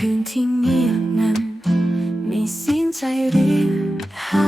คืนที่เงียบนั้น มีเสียงใจเรียกหา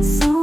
So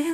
ีย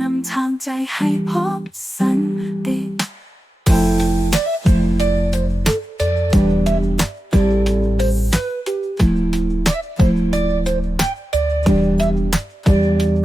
นำทางใจให้พบสันติ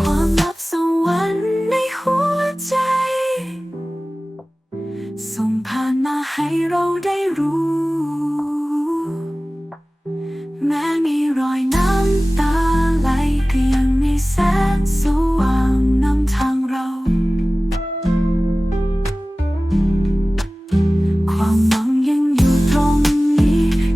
ความลับสวรรค์ในหัวใจส่งผ่านมาให้เราได้รู้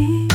You.